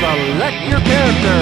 select your character.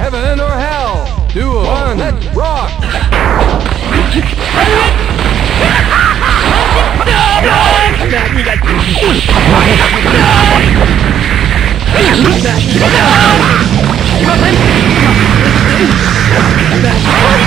Heaven or hell? Duel. One, let's rock!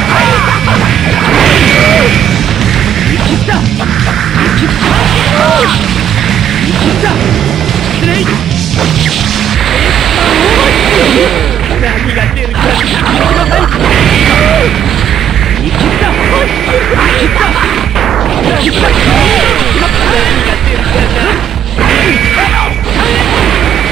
Don't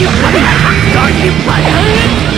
you play! Don't you play!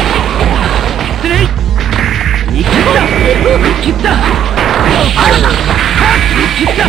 れい見切った見切ったあら見切っきた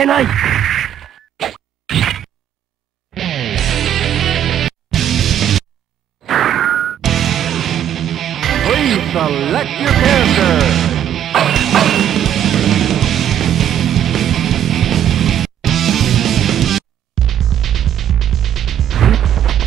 けない Select your character!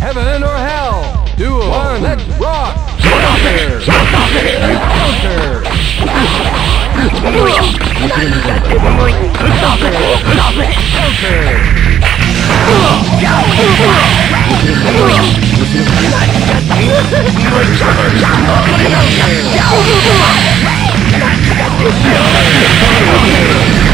Heaven or Hell! Duo! One, let's rock!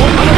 don't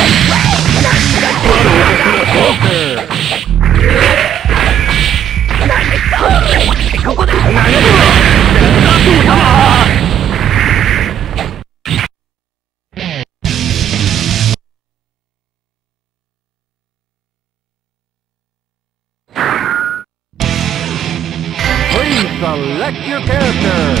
your character.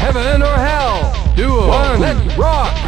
Heaven or Hell. Duo, One. Let's rock.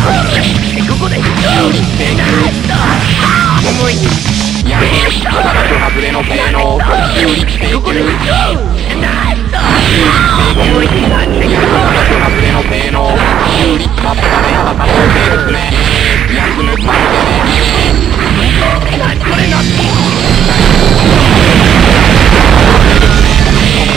ここでメガヘッド思いにやめた外れの芸能を修理してここでナイト思いに何でか外れの芸能を修理マップがねはっているね安抜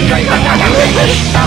you're going to die.